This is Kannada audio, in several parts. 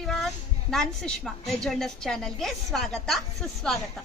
ಎವ್ರಿವಾನ್ ನಾನು ಸುಷ್ಮಾ ವೆಜ್ ಚಾನಲ್ಗೆ ಸ್ವಾಗತ, ಸುಸ್ವಾಗತ.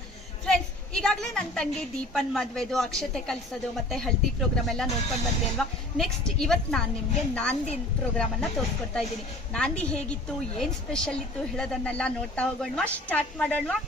ಫ್ರೆಂಡ್ಸ್ ಈಗಾಗಲೇ ನನ್ನ ತಂಗಿ ದೀಪನ್ ಮದುವೆದು, ಅಕ್ಷತೆ ಕಲಿಸೋದು ಮತ್ತೆ ಹಲ್ದಿ ಪ್ರೋಗ್ರಾಮ್ ಎಲ್ಲ ನೋಡ್ಕೊಂಡು ಬಂದ್ವಿ ಅಲ್ವಾ? ನೆಕ್ಸ್ಟ್ ಇವತ್ತು ನಾನು ನಿಮಗೆ ನಾಂದಿ ಪ್ರೋಗ್ರಾಮ್ ಅನ್ನ ತೋರಿಸ್ಕೊಡ್ತಾ ಇದ್ದೀನಿ. ನಾಂದಿ ಹೇಗಿತ್ತು, ಏನು ಸ್ಪೆಷಲ್ ಇತ್ತು ಹೇಳೋದನ್ನೆಲ್ಲ ನೋಡ್ತಾ ಹೋಗೋಣವಾ? ಸ್ಟಾರ್ಟ್ ಮಾಡೋಣವಾ?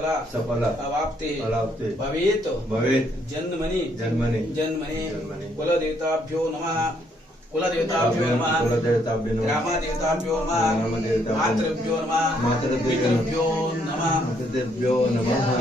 ಸಫಲ. ಸಫಲ. ಅವಾಪ್ತಿ ಅವಾಪ್ತಿ ಭವೇತ್. ಭವೇತ್. ಜನ್ಮನಿ. ಜನ್ಮನಿ. ಜನ್ಮನಿ. ಜನ್ಮನಿ. ಕುಲದೇವತಾಭ್ಯೋ ನಮಃ. ಕುಲದೇವತಾಭ್ಯೋ ನಮಃ. ಕುಲದೇವತಾಭ್ಯೋ ನಮಃ. ಗ್ರಾಮದೇವತಾಭ್ಯೋ ನಮಃ. ಗ್ರಾಮದೇವತಾಭ್ಯೋ ಮಾತೃಭ್ಯೋ ನಮಃ. ಮಾತೃಭ್ಯೋ ನಮಃ. ಮಾತೃಭ್ಯೋ ನಮಃ.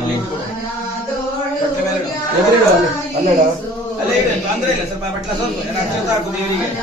ಅಲ್ಲೇಡ ಅಲ್ಲೇ ತೊಂದರೆ ಇಲ್ಲ. ಸ್ವಲ್ಪ ಬಟ್ಲ ಸ್ವಲ್ಪ. ಅಕ್ಷತ ಹಾಕು ದೇವರಿಗೆ.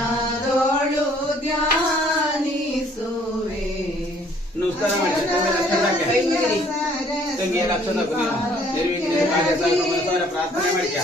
ಹಾಕು. ತಂಗಿ ಏನು ಅಕ್ಷತೆ ಹಾಕು ನೀನು. ನಿರ್ವಿಘ್ನ ಕಾರ್ಯ ಸಾಧನ ಮನಸಾರ ಪ್ರಾರ್ಥನೆ ಮಾಡ್ಕ್ಯಾ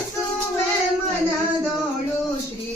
ಮನದೋಳು ಶ್ರೀ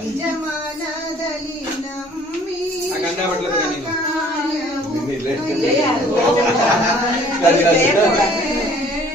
ನಿಜಮನದಲ್ಲಿ ನಮ್ಮಿ ಆ ಗಂಡ ಬಟ್ಲ ತಗ ನೀನು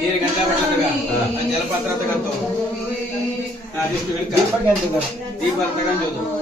ನೀರು ಗಂಡ ಬಟ್ಲ ತಗ ಆ ಜಲಪಾತ್ರ ತಗಂತು ಅದಿಷ್ಟು ಹಿಡ್ಕ ದೀಪ ತಗೊಂಡೋದು ನೀನು ಅಟ್ಟ ಅಕ್ಷತೆ ಕೈ ಹಿಡ್ದು ಇದೆ ಹಾಕು. ಇಲ್ಲಿ ಇಡ್ತೀನಿ ದೀಪ ತಗೊಂಡು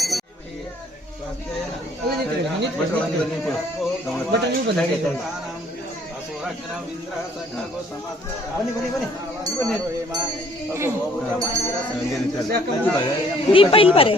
ದೀಪ ಇಲ್ಲಿ ಬರೇ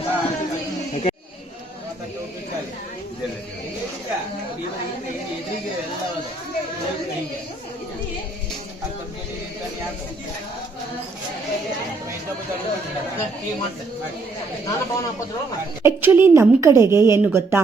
ಆ್ಯಕ್ಚುಲಿ ನಮ್ಮ ಕಡೆಗೆ ಏನು ಗೊತ್ತಾ?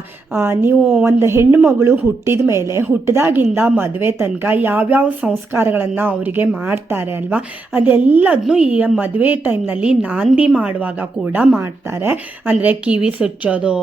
ನೀವು ಒಂದು ಹೆಣ್ಣು ಮಗಳು ಹುಟ್ಟಿದ ಮೇಲೆ, ಹುಟ್ಟಿದಾಗಿಂದ ಮದುವೆ ತನಕ ಯಾವ್ಯಾವ ಸಂಸ್ಕಾರಗಳನ್ನು ಅವರಿಗೆ ಮಾಡ್ತಾರೆ ಅಲ್ವಾ? ಅದೆಲ್ಲದನ್ನು ಈ ಮದುವೆ ಟೈಮ್ನಲ್ಲಿ ನಾಂದಿ ಮಾಡುವಾಗ ಕೂಡ ಮಾಡ್ತಾರೆ. ಅಂದರೆ ಕಿವಿ ಸುಚ್ಚೋದು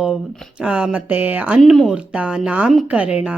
ಮತ್ತು ಅನ್ಮೂರ್ತ, ನಾಮಕರಣ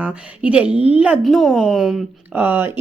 ಇದೆಲ್ಲದನ್ನೂ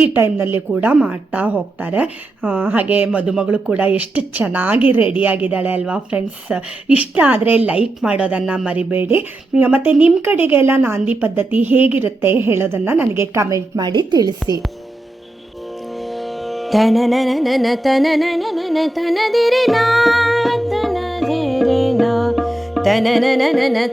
ಈ ಟೈಮ್ನಲ್ಲಿ ಕೂಡ ಮಾಡ್ತಾ ಹೋಗ್ತಾರೆ. ಹಾಗೆ ಮದುಮಗಳು ಕೂಡ ಎಷ್ಟು ಚೆನ್ನಾಗಿ ರೆಡಿಯಾಗಿದ್ದಾಳೆ ಅಲ್ವಾ ಫ್ರೆಂಡ್ಸ್ ಇಷ್ಟ ಆದರೆ ಲೈಕ್ ಮಾಡೋದನ್ನು ಮರಿಬೇಡಿ. ಮತ್ತು ನಿಮ್ಮ ಕಡೆಗೆಲ್ಲ ನಾಂದಿ ಪದ್ಧತಿ ಹೇಗಿರುತ್ತೆ ಹೇಳೋದನ್ನು ನನಗೆ ಕಮೆಂಟ್ ಮಾಡಿ ತಿಳಿಸಿ.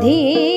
ಧೀಂ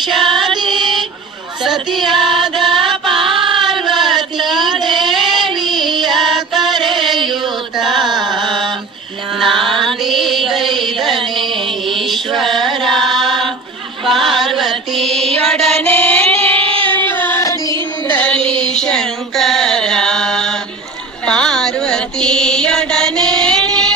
Krishna.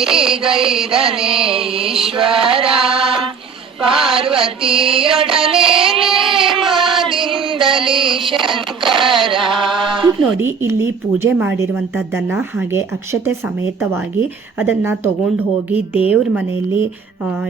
ನಾಂದಿಗೈದನೇ ಈಶ್ವರ ಪಾರ್ವತಿಯೊಡನೆ ಈಗ ನೋಡಿ, ಇಲ್ಲಿ ಪೂಜೆ ಮಾಡಿರುವಂತದ್ದನ್ನ ಹಾಗೆ ಅಕ್ಷತೆ ಸಮೇತವಾಗಿ ಅದನ್ನ ತಗೊಂಡು ಹೋಗಿ ದೇವ್ರ ಮನೆಯಲ್ಲಿ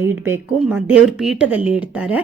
ಇಡಬೇಕು. ದೇವ್ರ ಪೀಠದಲ್ಲಿ ಇಡ್ತಾರೆ.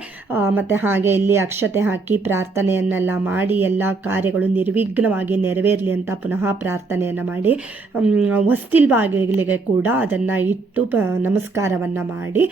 ಮತ್ತೆ ಹಾಗೆ ಇಲ್ಲಿ ಅಕ್ಷತೆ ಹಾಕಿ ಪ್ರಾರ್ಥನೆಯನ್ನೆಲ್ಲ ಮಾಡಿ, ಎಲ್ಲ ಕಾರ್ಯಗಳು ನಿರ್ವಿಘ್ನವಾಗಿ ನೆರವೇರಲಿ ಅಂತ ಪುನಃ ಪ್ರಾರ್ಥನೆಯನ್ನ ಮಾಡಿ ಹೊಸ್ತಿಲ್ ಬಾಗಿಲಿಗೆ ಕೂಡ ಅದನ್ನ ಇಟ್ಟು ನಮಸ್ಕಾರವನ್ನ ಮಾಡಿ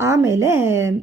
ಆಮೇಲೆ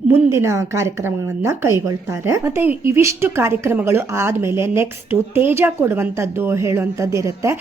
ಮುಂದಿನ ಕಾರ್ಯಕ್ರಮವನ್ನು ಕೈಗೊಳ್ತಾರೆ. ಮತ್ತೆ ಇವಿಷ್ಟು ಕಾರ್ಯಕ್ರಮಗಳು ಆದಮೇಲೆ ನೆಕ್ಸ್ಟು ತೇಜ ಕೊಡುವಂಥದ್ದು ಹೇಳುವಂಥದ್ದು ಇರುತ್ತೆ.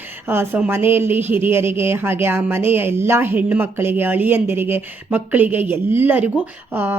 ಸೊ ಮನೆಯಲ್ಲಿ ಹಿರಿಯರಿಗೆ ಹಾಗೆ ಆ ಮನೆಯ ಎಲ್ಲ ಹೆಣ್ಣು ಮಕ್ಕಳಿಗೆ, ಅಳಿಯಂದಿರಿಗೆ, ಮಕ್ಕಳಿಗೆ ಎಲ್ಲರಿಗೂ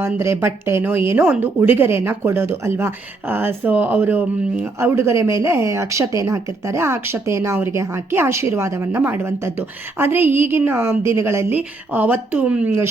ಅಂದರೆ ಬಟ್ಟೆನೋ ಏನೋ ಒಂದು ಉಡುಗೊರೆಯನ್ನು ಕೊಡೋದು ಅಲ್ವಾ? ಸೊ ಅವರು ಆ ಉಡುಗೊರೆ ಮೇಲೆ ಅಕ್ಷತೆಯನ್ನು ಹಾಕಿರ್ತಾರೆ. ಆ ಅಕ್ಷತೆಯನ್ನು ಅವರಿಗೆ ಹಾಕಿ ಆಶೀರ್ವಾದವನ್ನು ಮಾಡುವಂಥದ್ದು. ಆದರೆ ಈಗಿನ ದಿನಗಳಲ್ಲಿ ಅವತ್ತು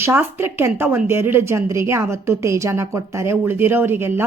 ಶಾಸ್ತ್ರಕ್ಕೆ ಅಂತ ಒಂದೆರಡು ಜನರಿಗೆ ಆವತ್ತು ತೇಜನ ಕೊಡ್ತಾರೆ. ಉಳಿದಿರೋರಿಗೆಲ್ಲ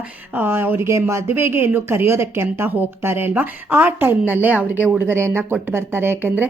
ಅವರಿಗೆ ಮದುವೆಗೆ ಇನ್ನು ಕರೆಯೋದಕ್ಕೆ ಅಂತ ಹೋಗ್ತಾರೆ ಅಲ್ವಾ? ಆ ಟೈಮ್ನಲ್ಲೇ ಅವ್ರಿಗೆ ಉಡುಗೊರೆಯನ್ನು ಕೊಟ್ಟು ಬರ್ತಾರೆ. ಯಾಕೆಂದರೆ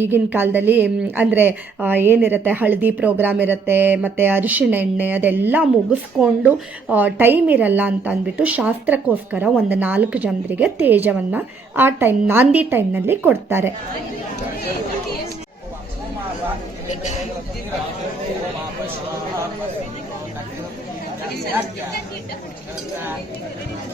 ಈಗಿನ ಕಾಲದಲ್ಲಿ ಅಂದರೆ ಏನಿರುತ್ತೆ, ಹಳದಿ ಪ್ರೋಗ್ರಾಮ್ ಇರುತ್ತೆ, ಮತ್ತು ಅರಿಶಿಣ ಎಣ್ಣೆ ಅದೆಲ್ಲ ಮುಗಿಸ್ಕೊಂಡು ಟೈಮ್ ಇರಲ್ಲ ಅಂತ ಅಂದ್ಬಿಟ್ಟು ಶಾಸ್ತ್ರಕ್ಕೋಸ್ಕರ ಒಂದು ನಾಲ್ಕು ಜನರಿಗೆ ತೇಜವನ್ನು ಆ ಟೈಮ್, ನಾಂದಿ ಟೈಮ್ನಲ್ಲಿ ಕೊಡ್ತಾರೆ.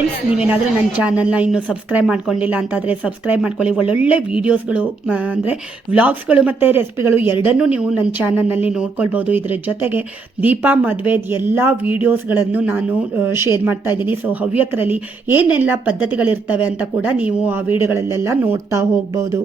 ಫ್ರೆಂಡ್ಸ್, ನೀವೇನಾದರೂ ನನ್ನ ಚಾನಲ್ನ ಇನ್ನೂ ಸಬ್ಸ್ಕ್ರೈಬ್ ಮಾಡ್ಕೊಂಡಿಲ್ಲ ಅಂತಾದರೆ ಸಬ್ಸ್ಕ್ರೈಬ್ ಮಾಡ್ಕೊಳ್ಳಿ. ಒಳ್ಳೊಳ್ಳೆ ವೀಡಿಯೋಸ್ಗಳು ಅಂದರೆ ವ್ಲಾಗ್ಸ್ಗಳು ಮತ್ತು ರೆಸಿಪಿಗಳು ಎರಡನ್ನೂ ನೀವು ನನ್ನ ಚಾನಲ್ನಲ್ಲಿ ನೋಡ್ಕೊಳ್ಬೋದು. ಇದರ ಜೊತೆಗೆ ದೀಪಾ ಮದುವೆ ಎಲ್ಲ ವೀಡಿಯೋಸ್ಗಳನ್ನು ನಾನು ಶೇರ್ ಮಾಡ್ತಾ ಇದ್ದೀನಿ. ಸೊ ಹವ್ಯಕರಲ್ಲಿ ಏನೆಲ್ಲ ಪದ್ಧತಿಗಳಿರ್ತವೆ ಅಂತ ಕೂಡ ನೀವು ಆ ವಿಡಿಯೋಗಳಲ್ಲೆಲ್ಲ ನೋಡ್ತಾ ಹೋಗ್ಬೋದು.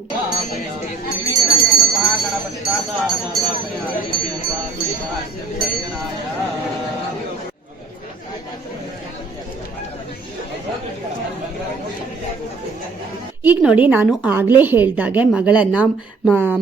ಈಗ ನೋಡಿ ನಾನು ಆಗಲೇ ಹೇಳ್ದಾಗೆ ಮಗಳನ್ನು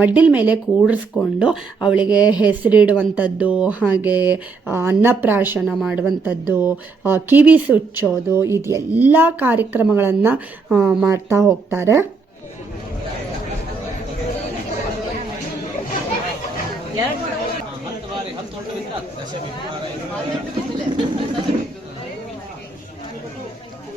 ಮಡ್ಡಿಲ್ ಮೇಲೆ ಕೂಡಿಸ್ಕೊಂಡು ಅವಳಿಗೆ ಹೆಸರಿಡುವಂಥದ್ದು, ಹಾಗೆ ಅನ್ನಪ್ರಾಶನ ಮಾಡುವಂಥದ್ದು ಕಿವಿ ಸುಚ್ಚೋದು ಇದೆಲ್ಲ ಕಾರ್ಯಕ್ರಮಗಳನ್ನು ಮಾಡ್ತಾ ಹೋಗ್ತಾರೆ.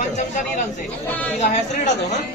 ಪಂಚಮಶ ನೀರಂತೆ. ಈಗ ಹೆಸರಿಡೋದು ಅದು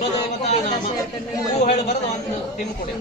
ಕುಲದೇವತಾ ನಾಮ. ಹೂ ಹೇಳಿ ಬರೋದು ಒಂದು ತಿಮ್ ಕೊಡಿ.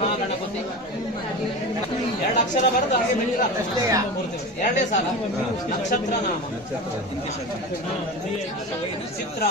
ಮಹಾಗಣಪತಿ ಎರಡು ಅಕ್ಷರ ಬರೋದು. ಎರಡನೇ ಸಾಲ. ನಕ್ಷತ್ರ ನಾಮ. ಚಿತ್ರ.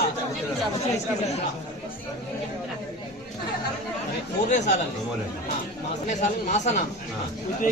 ಮೂರನೇ ಸಾಲಲ್ಲಿ ಹಾ, ನಾಲ್ಕನೇ ಸಾಲ ಮಾಸನಾಮ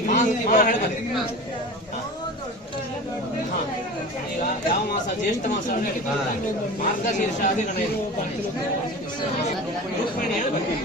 ಮಾಸ ಇವಾಗ ಹೇಳಿ ಬನ್ನಿ. ಹಾ. ಈಗ ಯಾವ ಮಾಸ ಜ್ಯೇಷ್ಠ ಮಾಸ ಅಂತ ಹೇಳಿದ್ದು ಮಾರ್ಗಶೀರ್ಷ ಆದಿ ನಡೆಯುದು ರುಕ್ಮಿಣಿ ಹೇಳಿ ಬನ್ನಿ.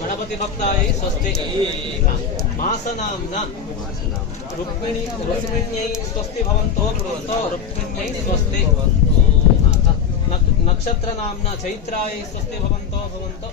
ಗಣಪತಿ ಭಕ್ತಾಯಿ ಸ್ವಸ್ತಿ ಮಾಸನಾಂನ ರುಕ್ಮಿಣಿ ರುಕ್ಮಿಣ್ಯೈ ಸ್ವಸ್ತಿ ಭವಂತೋ ಬ್ರುವಂತೋ ರುಕ್ಮಿಣ್ಯೈ ಸ್ವಸ್ತಿ ನಕ್- ನಕ್ಷತ್ರ ನಾಮ್ನ ಚೈತ್ರಾಯೈ ಸ್ವಸ್ತಿ ಭವಂತೋ ಭವಂತೋ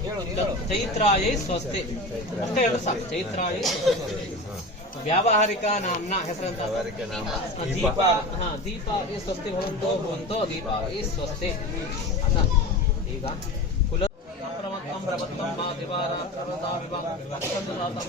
ಚೈತ್ರಾಯೈ ಸ್ವಸ್ತಿ ಅಷ್ಟೇ ಹೇಳು ಸಾಕು ಚೈತ್ರಾಯೈ ಸ್ವಸ್ತಿ. ವ್ಯಾವಹಾರಿಕ ನಾಮ್ನ ಹೆಸರಂತ. ದೀಪ. ಹಾ ದೀಪ ಈ ಸ್ವಸ್ತಿ ಭವಂತೋ ಭವಂತೋ ದೀಪ ಈ ಸ್ವಸ್ತಿ. ಆಯ್ತಾ ಈಗ ಕುಲ ಪ್ರಮತ್ತಂ ಪ್ರಮತ್ತಂ ಮಾ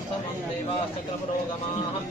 ಸಮಂ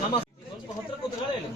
ನಮಃ ಸ್ವಲ್ಪ ಹತ್ರ ಹೇಳಿ.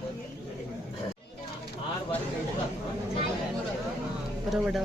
ಆರು ಬಾರಿ ಪರವಡ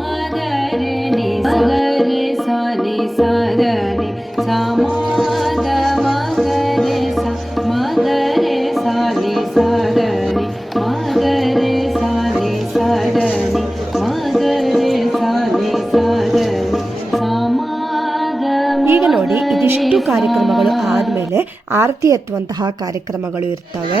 ಆರತಿ ಎತ್ತುವಂತಹ ಕಾರ್ಯಕ್ರಮಗಳು ಇರ್ತವೆ.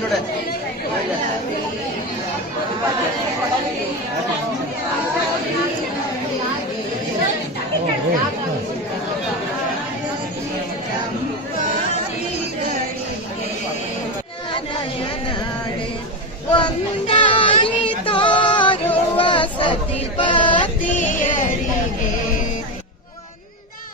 ನೋಡಿ.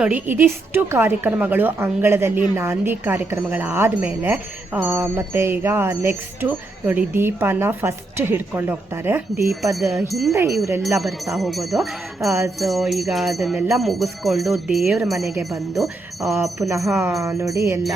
ನೋಡಿ, ಇದಿಷ್ಟು ಕಾರ್ಯಕ್ರಮಗಳು ಅಂಗಳದಲ್ಲಿ, ನಾಂದಿ ಕಾರ್ಯಕ್ರಮಗಳಾದ ಮೇಲೆ ಮತ್ತು ಈಗ ನೆಕ್ಸ್ಟು ನೋಡಿ, ದೀಪನ ಫಸ್ಟ್ ಹಿಡ್ಕೊಂಡು ಹೋಗ್ತಾರೆ. ದೀಪದ ಹಿಂದೆ ಇವರೆಲ್ಲ ಬರ್ತಾ ಹೋಗೋದು. ಸೊ ಈಗ ಅದನ್ನೆಲ್ಲ ಮುಗಿಸ್ಕೊಂಡು ದೇವ್ರ ಮನೆಗೆ ಬಂದು ಪುನಃ ನೋಡಿ ಎಲ್ಲ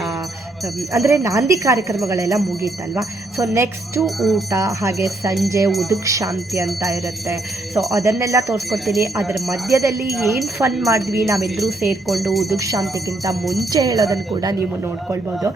ಅಂದರೆ ನಾಂದಿ ಕಾರ್ಯಕ್ರಮಗಳೆಲ್ಲ ಮುಗೀತಲ್ವಾ? ಸೊ ನೆಕ್ಸ್ಟು ಊಟ ಹಾಗೆ ಸಂಜೆ ಉದುಕ್ ಶಾಂತಿ ಅಂತ ಇರುತ್ತೆ. ಸೊ ಅದನ್ನೆಲ್ಲ ತೋರಿಸ್ಕೊಡ್ತೀನಿ. ಅದರ ಮಧ್ಯದಲ್ಲಿ ಏನು ಫನ್ ಮಾಡಿದ್ವಿ ನಾವೆಲ್ಲರೂ ಸೇರಿಕೊಂಡು ಉದುಕ್ ಶಾಂತಿಗಿಂತ ಮುಂಚೆ ಹೇಳೋದನ್ನು ಕೂಡ ನೀವು ನೋಡ್ಕೊಳ್ಬೋದು.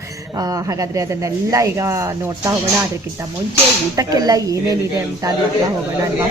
ಹಾಗಾದರೆ ಅದನ್ನೆಲ್ಲ ಈಗ ನೋಡ್ತಾ ಹೋಗೋಣ. ಅದಕ್ಕಿಂತ ಮುಂಚೆ ಊಟಕ್ಕೆಲ್ಲ ಏನೇನಿದೆ ಅಂತ ನೋಡ್ತಾ ಹೋಗೋಣ ಅಲ್ವಾ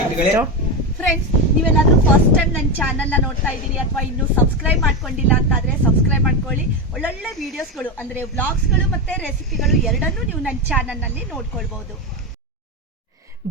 ಫ್ರೆಂಡ್ಸ್ ನೀವೆಲ್ಲಾದ್ರೂ ಫಸ್ಟ್ ಟೈಮ್ ನನ್ನ ಚಾನಲ್ನ ನೋಡ್ತಾ ಇದ್ದೀರಿ ಅಥವಾ ಇನ್ನೂ ಸಬ್ಸ್ಕ್ರೈಬ್ ಮಾಡ್ಕೊಂಡಿಲ್ಲ ಅಂತಾದರೆ ಸಬ್ಸ್ಕ್ರೈಬ್ ಮಾಡ್ಕೊಳ್ಳಿ. ಒಳ್ಳೊಳ್ಳೆ ವಿಡಿಯೋಸ್ಗಳು ಅಂದ್ರೆ ವ್ಲಾಗ್ಸ್ಗಳು ಮತ್ತೆ ರೆಸಿಪಿಗಳು ಎರಡನ್ನೂ ನೀವು ನನ್ನ ಚಾನಲ್ನಲ್ಲಿ ನೋಡ್ಕೊಳ್ಬಹುದು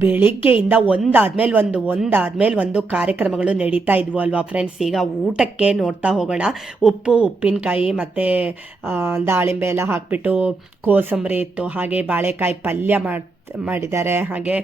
ಬೆಳಿಗ್ಗೆಯಿಂದ ಒಂದಾದ್ಮೇಲೆ ಒಂದು ಒಂದಾದ್ಮೇಲೆ ಒಂದು ಕಾರ್ಯಕ್ರಮಗಳು ನಡೀತಾ ಇದ್ವು ಅಲ್ವಾ ಫ್ರೆಂಡ್ಸ್ ಈಗ ಊಟಕ್ಕೆ ನೋಡ್ತಾ ಹೋಗೋಣ. ಉಪ್ಪು, ಉಪ್ಪಿನಕಾಯಿ ಮತ್ತು ದಾಳಿಂಬೆ ಎಲ್ಲ ಹಾಕ್ಬಿಟ್ಟು ಕೋಸಂಬರಿ ಇತ್ತು, ಹಾಗೆ ಬಾಳೆಕಾಯಿ ಪಲ್ಯ ಮಾಡಿ ಮಾಡಿದ್ದಾರೆ. ಹಾಗೆ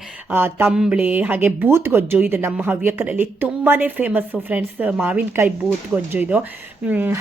ತಂಬಳಿ, ಹಾಗೆ ಬೂತ್ ಗೊಜ್ಜು ಇದು ನಮ್ಮ ಹವ್ಯಕರಲ್ಲಿ ತುಂಬಾ ಫೇಮಸ್ಸು ಫ್ರೆಂಡ್ಸ್ ಮಾವಿನಕಾಯಿ ಬೂತ್ ಗೊಜ್ಜು ಇದು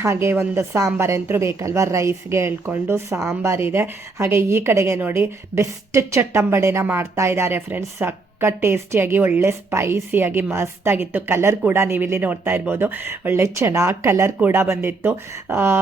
ಹಾಗೆ ಒಂದು ಸಾಂಬಾರು ಅಂತೂ ಬೇಕಲ್ವ? ರೈಸ್ಗೆ ಹೇಳ್ಕೊಂಡು ಸಾಂಬಾರಿದೆ ಹಾಗೆ ಈ ಕಡೆಗೆ ನೋಡಿ ಬೆಸ್ಟ್ ಚಟ್ಟಂಬಡೆನ ಮಾಡ್ತಾ ಇದ್ದಾರೆ ಫ್ರೆಂಡ್ಸ್ ಸಕ್ಕ ಟೇಸ್ಟಿಯಾಗಿ ಒಳ್ಳೆ ಸ್ಪೈಸಿಯಾಗಿ ಮಸ್ತಾಗಿತ್ತು. ಕಲರ್ ಕೂಡ ನೀವಿಲ್ಲಿ ನೋಡ್ತಾ ಇರ್ಬೋದು. ಒಳ್ಳೆ ಚೆನ್ನಾಗಿ ಕಲರ್ ಕೂಡ ಬಂದಿತ್ತು.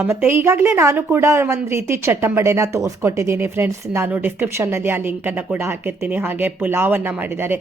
ಮತ್ತು ಈಗಾಗಲೇ ನಾನು ಕೂಡ ಒಂದು ರೀತಿ ಚಟ್ಟಂಬಡೆನ ತೋರಿಸ್ಕೊಟ್ಟಿದ್ದೀನಿ ಫ್ರೆಂಡ್ಸ್ ನಾನು ಡಿಸ್ಕ್ರಿಪ್ಷನ್ನಲ್ಲಿ ಆ ಲಿಂಕನ್ನು ಕೂಡ ಹಾಕಿರ್ತೀನಿ. ಹಾಗೆ ಪುಲಾವನ್ನು ಮಾಡಿದ್ದಾರೆ.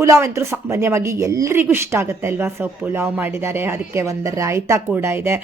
ಪುಲಾವ್ ಅಂತೂ ಸಾಮಾನ್ಯವಾಗಿ ಎಲ್ರಿಗೂ ಇಷ್ಟ ಆಗುತ್ತೆ ಅಲ್ವಾ? ಸೊ ಪುಲಾವ್ ಮಾಡಿದ್ದಾರೆ. ಅದಕ್ಕೆ ಒಂದು ರಾಯ್ತ ಕೂಡ ಇದೆ.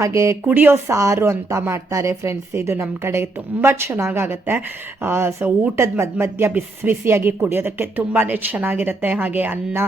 ಹಾಗೆ ಕುಡಿಯೋ ಸಾರು ಅಂತ ಮಾಡ್ತಾರೆ ಫ್ರೆಂಡ್ಸ್ ಇದು ನಮ್ಮ ಕಡೆ ತುಂಬ ಚೆನ್ನಾಗಾಗುತ್ತೆ ಸೊ ಊಟದ ಮಧ್ಯ ಮಧ್ಯ ಬಿಸಿ ಬಿಸಿಯಾಗಿ ಕುಡಿಯೋದಕ್ಕೆ ತುಂಬಾ ಚೆನ್ನಾಗಿರುತ್ತೆ. ಹಾಗೆ ಅನ್ನ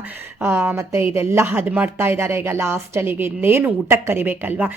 ಮತ್ತು ಇದೆಲ್ಲ ಹದ್ ಮಾಡ್ತಾ ಇದ್ದಾರೆ ಈಗ ಲಾಸ್ಟಲ್ಲಿ ಈಗ ಇನ್ನೇನು ಊಟಕ್ಕೆ ಕರಿಬೇಕಲ್ವಾ?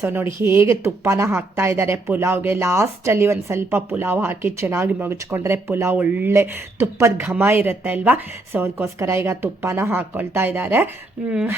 ಸೊ ನೋಡಿ ಹೇಗೆ ತುಪ್ಪನ ಹಾಕ್ತಾ ಇದ್ದಾರೆ ಪುಲಾವ್ಗೆ. ಲಾಸ್ಟಲ್ಲಿ ಒಂದು ಸ್ವಲ್ಪ ಪುಲಾವ್ ಹಾಕಿ ಚೆನ್ನಾಗಿ ಮಗಚ್ಕೊಂಡ್ರೆ ಪುಲಾವ್ ಒಳ್ಳೆ ತುಪ್ಪದ ಘಮ ಇರುತ್ತೆ ಅಲ್ವಾ? ಸೊ ಅದಕ್ಕೋಸ್ಕರ ಈಗ ತುಪ್ಪನ ಹಾಕ್ಕೊಳ್ತಾ ಇದ್ದಾರೆ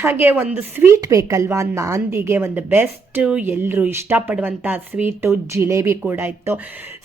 ಹಾಗೆ ಒಂದು ಸ್ವೀಟ್ ಬೇಕಲ್ವಾ? ನಾಂದಿಗೆ ಒಂದು ಬೆಸ್ಟ್ ಎಲ್ಲರೂ ಇಷ್ಟಪಡುವಂಥ ಸ್ವೀಟು ಜಿಲೇಬಿ ಕೂಡ ಇತ್ತು.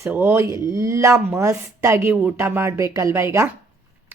ಸೊ ಎಲ್ಲ ಮಸ್ತಾಗಿ ಊಟ ಮಾಡಬೇಕಲ್ವ ಈಗ?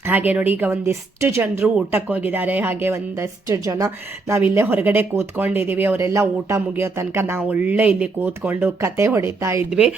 ಹಾಗೆ ನೋಡಿ, ಈಗ ಒಂದಿಷ್ಟು ಜನರು ಊಟಕ್ಕೆ ಹೋಗಿದ್ದಾರೆ. ಹಾಗೆ ಒಂದಷ್ಟು ಜನ ನಾವಿಲ್ಲೇ ಹೊರಗಡೆ ಕೂತ್ಕೊಂಡಿದ್ದೀವಿ ಅವರೆಲ್ಲ ಊಟ ಮುಗಿಯೋ ತನಕ ನಾವು ಒಳ್ಳೆ ಇಲ್ಲಿ ಕೂತ್ಕೊಂಡು ಕತೆ ಹೊಡಿತಾ ಇದ್ವಿ.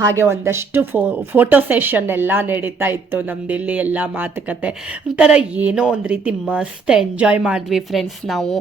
ಹಾಗೆ ಒಂದಷ್ಟು ಫೋ, ಫೋಟೋ ಸೆಷನ್ ಎಲ್ಲ ನಡೀತಾ ಇತ್ತು ನಮ್ದು ಇಲ್ಲಿ ಎಲ್ಲ ಮಾತುಕತೆ. ಒಂಥರ ಏನೋ ಒಂದು ರೀತಿ ಮಸ್ತ್ ಎಂಜಾಯ್ ಮಾಡಿದ್ವಿ ಫ್ರೆಂಡ್ಸ್ ನಾವು.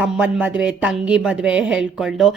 ತಮ್ಮನ ಮದುವೆ, ತಂಗಿ ಮದುವೆ ಹೇಳ್ಕೊಂಡು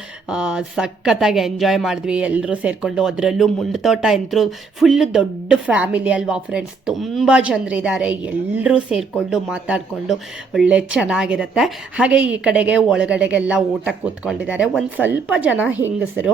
ಸಖತ್ತಾಗಿ ಎಂಜಾಯ್ ಮಾಡಿದ್ವಿ. ಎಲ್ಲರೂ ಸೇರಿಕೊಂಡು ಅದರಲ್ಲೂ ಮುಂಡ್ತೋಟ ಅಂತೂ ಫುಲ್ ದೊಡ್ಡ ಫ್ಯಾಮಿಲಿ ಅಲ್ವಾ ಫ್ರೆಂಡ್ಸ್ ತುಂಬ ಜನರಿದ್ದಾರೆ ಎಲ್ಲರೂ ಸೇರಿಕೊಂಡು ಮಾತಾಡಿಕೊಂಡು ಒಳ್ಳೆ ಚೆನ್ನಾಗಿರುತ್ತೆ. ಹಾಗೆ ಈ ಕಡೆಗೆ ಒಳಗಡೆಗೆಲ್ಲ ಊಟಕ್ಕೆ ಕೂತ್ಕೊಂಡಿದ್ದಾರೆ. ಒಂದು ಸ್ವಲ್ಪ ಜನ ಹೆಂಗಸರು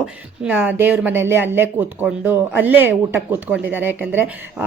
ದೇವ್ರ ಮನೆಯಲ್ಲಿ ಅಲ್ಲೇ ಕೂತ್ಕೊಂಡು, ಅಲ್ಲೇ ಊಟಕ್ಕೆ ಕೂತ್ಕೊಂಡಿದ್ದಾರೆ. ಯಾಕಂದರೆ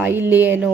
ಇಲ್ಲಿ ಏನು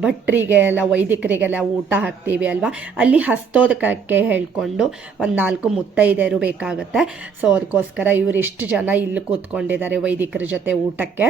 ಭಟ್ರಿಗೆ ಎಲ್ಲ ವೈದಿಕರಿಗೆಲ್ಲ ಊಟ ಹಾಕ್ತೀವಿ ಅಲ್ವಾ? ಅಲ್ಲಿ ಹಸ್ತೋದಕಕ್ಕೆ ಹೇಳ್ಕೊಂಡು ಒಂದು ನಾಲ್ಕು ಮುತ್ತೈದೆಯರು ಬೇಕಾಗುತ್ತೆ. ಸೊ, ಅದಕ್ಕೋಸ್ಕರ ಇವರು ಇಷ್ಟು ಜನ ಇಲ್ಲಿ ಕೂತ್ಕೊಂಡಿದ್ದಾರೆ ವೈದಿಕರ ಜೊತೆ ಊಟಕ್ಕೆ.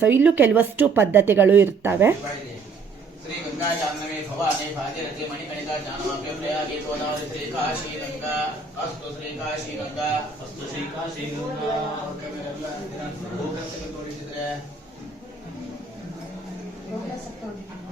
ಸೊ, ಇಲ್ಲೂ ಕೆಲವಷ್ಟು ಪದ್ಧತಿಗಳು ಇರ್ತವೆ. श्री गंगा चांदमे भवाने भागीरथी मणिकणिका चाणवाप्य प्रयागे नाम श्री काशी गंगा अस्तु श्री काशी गंगा अस्तु श्री काशी गंगा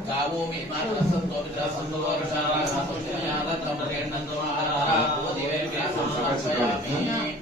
गावो मे मात्र संतो मित्र संतो वर्षारा घातो श्रीयाद तमरेण नंदो आरा को देवे ब्रह्मा समर्पयामि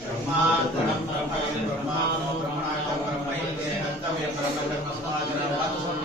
ब्रह्मात्मनं ब्रह्मयं ब्रह्मानो ब्रह्मणाय ब्रह्मयं ते हन्तव्यं ब्रह्मकर्मस्मात्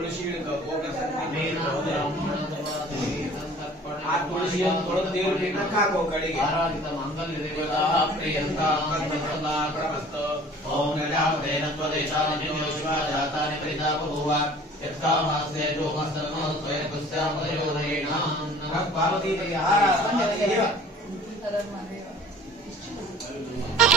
तुलसी का वो कर सकते हैं। आप तुलसी हम थोड़ा देर के नखा को करेंगे आराधित मंगल देवता प्रियंता कंदमला प्रवस्त ओम नजाव देनत्वदेशान जिनोशिवा जाता निप्रिता भुवा यत्कामास्ते जोमस्तनो स्वयं कुस्याम प्रयोधेनाम नमः पार्वती प्रिय आराधना देव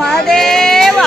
ಮಹಾದೇವ.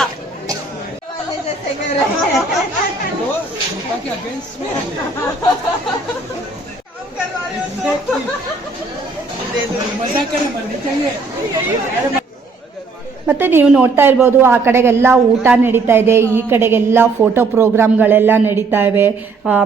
ಮತ್ತೆ ನೀವು ನೋಡ್ತಾ ಇರ್ಬೋದು, ಆ ಕಡೆಗೆಲ್ಲ ಊಟ ನಡೀತಾ ಇದೆ, ಈ ಕಡೆಗೆಲ್ಲ ಫೋಟೋ ಪ್ರೋಗ್ರಾಮ್ಗಳೆಲ್ಲ ನಡೀತಾ ಇವೆ.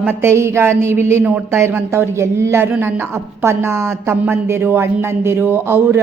ಮತ್ತೆ ಈಗ ನೀವಿಲ್ಲಿ ನೋಡ್ತಾ ಇರುವಂಥವ್ರು ಎಲ್ಲರೂ ನನ್ನ ಅಪ್ಪನ, ತಮ್ಮಂದಿರು, ಅಣ್ಣಂದಿರು, ಅವರ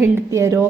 ಹೆಂಡತಿಯರು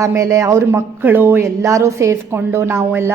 ಆಮೇಲೆ ಅವ್ರ ಮಕ್ಕಳು ಎಲ್ಲರೂ ಸೇರಿಸ್ಕೊಂಡು ನಾವು ಎಲ್ಲ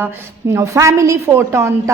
ಫ್ಯಾಮಿಲಿ ಫೋಟೋ ಅಂತ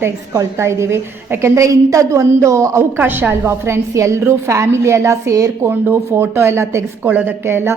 ತೆಗೆಸ್ಕೊಳ್ತಾ ಇದ್ದೀವಿ. ಯಾಕೆಂದರೆ ಇಂಥದ್ದು ಒಂದು ಅವಕಾಶ ಅಲ್ವಾ ಫ್ರೆಂಡ್ಸ್ ಎಲ್ಲರೂ ಫ್ಯಾಮಿಲಿ ಎಲ್ಲ ಸೇರಿಕೊಂಡು ಫೋಟೋ ಎಲ್ಲ ತೆಗೆಸ್ಕೊಳ್ಳೋದಕ್ಕೆ ಎಲ್ಲ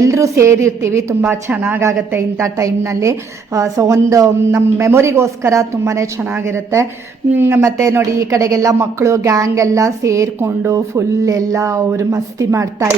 ಎಲ್ಲರೂ ಸೇರಿರ್ತೀವಿ. ತುಂಬ ಚೆನ್ನಾಗಾಗತ್ತೆ ಇಂಥ ಟೈಮ್ನಲ್ಲಿ ಸೊ ಒಂದು ನಮ್ಮ ಮೆಮೊರಿಗೋಸ್ಕರ ತುಂಬಾ ಚೆನ್ನಾಗಿರುತ್ತೆ. ಮತ್ತು ನೋಡಿ ಈ ಕಡೆಗೆಲ್ಲ ಮಕ್ಕಳು ಗ್ಯಾಂಗ್ ಎಲ್ಲ ಸೇರಿಕೊಂಡು ಫುಲ್ ಎಲ್ಲ ಅವರು ಮಸ್ತಿ ಮಾಡ್ತಾ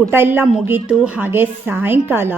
ಊಟ ಎಲ್ಲ ಮುಗೀತು, ಹಾಗೆ ಸಾಯಂಕಾಲ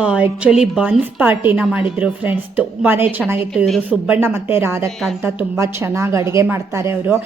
ಆ್ಯಕ್ಚುಲಿ ಬನ್ಸ್ ಪಾರ್ಟಿನ ಮಾಡಿದರು ಫ್ರೆಂಡ್ಸ್ ತುಂಬಾ ಚೆನ್ನಾಗಿತ್ತು. ಇವರು ಸುಬ್ಬಣ್ಣ ಮತ್ತು ರಾಧಕ್ಕ ಅಂತ ತುಂಬ ಚೆನ್ನಾಗಿ ಅಡುಗೆ ಮಾಡ್ತಾರೆ ಅವರು.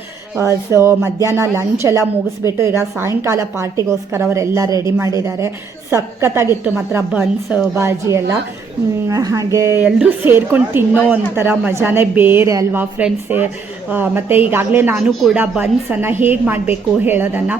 ಸೊ ಮಧ್ಯಾಹ್ನ ಲಂಚ್ ಎಲ್ಲ ಮುಗಿಸ್ಬಿಟ್ಟು ಈಗ ಸಾಯಂಕಾಲ ಪಾರ್ಟಿಗೋಸ್ಕರ ಅವರೆಲ್ಲ ರೆಡಿ ಮಾಡಿದ್ದಾರೆ. ಸಖತ್ತಾಗಿತ್ತು ಮಾತ್ರ ಬನ್ಸ್, ಬಾಜಿ ಎಲ್ಲ. ಹಾಗೆ ಎಲ್ಲರೂ ಸೇರ್ಕೊಂಡು ತಿನ್ನೋ ಒಂಥರ ಮಜಾನೇ ಬೇರೆ ಅಲ್ವಾ ಫ್ರೆಂಡ್ಸ್ ಮತ್ತು ಈಗಾಗಲೇ ನಾನು ಕೂಡ ಬನ್ಸನ್ನು ಹೇಗೆ ಮಾಡಬೇಕು ಹೇಳೋದನ್ನು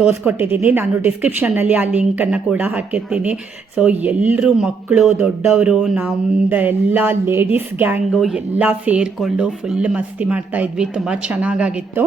ತೋರಿಸ್ಕೊಟ್ಟಿದ್ದೀನಿ. ನಾನು ಡಿಸ್ಕ್ರಿಪ್ಷನ್ನಲ್ಲಿ ಆ ಲಿಂಕನ್ನು ಕೂಡ ಹಾಕಿರ್ತೀನಿ. ಸೊ ಎಲ್ಲರೂ ಮಕ್ಕಳು ದೊಡ್ಡವರು ನಮ್ಮದು ಎಲ್ಲ ಲೇಡೀಸ್ ಗ್ಯಾಂಗು ಎಲ್ಲ ಸೇರಿಕೊಂಡು ಫುಲ್ ಮಸ್ತಿ ಮಾಡ್ತಾಯಿದ್ವಿ ತುಂಬ ಚೆನ್ನಾಗಾಗಿತ್ತು.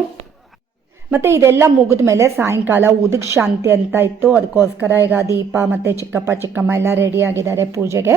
ಮತ್ತು ಇದೆಲ್ಲ ಮುಗಿದ ಮೇಲೆ ಸಾಯಂಕಾಲ ಉದಕ್ ಶಾಂತಿ ಅಂತ ಇತ್ತು ಅದಕ್ಕೋಸ್ಕರ ಈಗ ದೀಪ ಮತ್ತು ಚಿಕ್ಕಪ್ಪ ಚಿಕ್ಕಮ್ಮ ಎಲ್ಲ ರೆಡಿ ಆಗಿದ್ದಾರೆ ಪೂಜೆಗೆ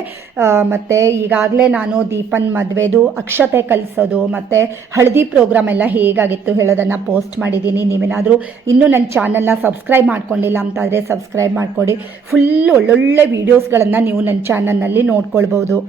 ಮತ್ತು ಈಗಾಗಲೇ ನಾನು ದೀಪನ್ ಮದುವೆದು ಅಕ್ಷತೆ ಕಲಿಸೋದು ಮತ್ತು ಹಳದಿ ಪ್ರೋಗ್ರಾಮ್ ಎಲ್ಲ ಹೇಗಾಗಿತ್ತು ಹೇಳೋದನ್ನು ಪೋಸ್ಟ್ ಮಾಡಿದ್ದೀನಿ ನೀವೇನಾದರೂ ಇನ್ನೂ ನನ್ನ ಚಾನಲ್ನ ಸಬ್ಸ್ಕ್ರೈಬ್ ಮಾಡ್ಕೊಂಡಿಲ್ಲ ಅಂತಾದರೆ ಸಬ್ಸ್ಕ್ರೈಬ್ ಮಾಡಿಕೊಡಿ ಫುಲ್ ಒಳ್ಳೊಳ್ಳೆ ವೀಡಿಯೋಸ್ಗಳನ್ನು ನೀವು ನನ್ನ ಚಾನಲ್ನಲ್ಲಿ ನೋಡ್ಕೊಳ್ಬೋದು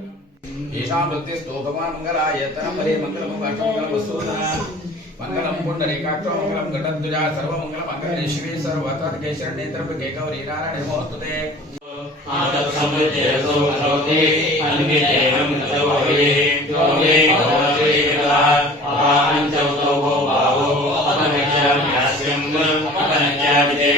మంగళం పుండరీకాక్షం మంగళం ఘటద్వజ సర్వమంగళ మంగళ శివే సర్వతర్గే శరణేత్రపకే గౌరీ నారాయణ మోస్తుతే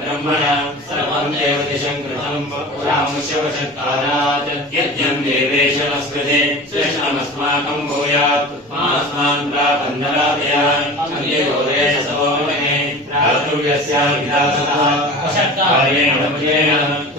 బ్రహ్మణ. पुरामुष्यवशत्कारात् यद्यम् देवेश अस्कृते श्रेष्ठमस्माकम् भूयात् मास्मान् प्रापन्नरादय अन्ययोरेश सवमणे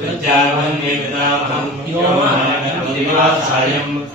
ृत्यावन्येतामहम्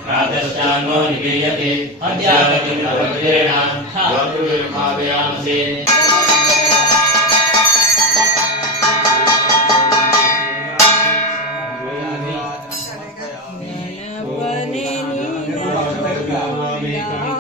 प्रातश्चान्नो निगीयते अद्यावति प्रवृत्तेन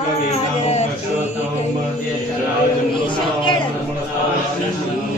स्वतः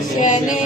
स्वयमे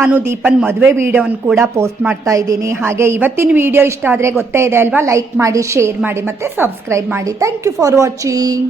ನಾನು ದೀಪನ್ ಮದುವೆ ವಿಡಿಯೋವನ್ನು ಕೂಡ ಪೋಸ್ಟ್ ಮಾಡ್ತಾ ಇದ್ದೀನಿ. ಹಾಗೆ ಇವತ್ತಿನ ವಿಡಿಯೋ ಇಷ್ಟ ಆದರೆ ಗೊತ್ತೇ ಇದೆ ಅಲ್ವಾ? ಲೈಕ್ ಮಾಡಿ, ಶೇರ್ ಮಾಡಿ ಮತ್ತು ಸಬ್ಸ್ಕ್ರೈಬ್ ಮಾಡಿ. Thank you for watching.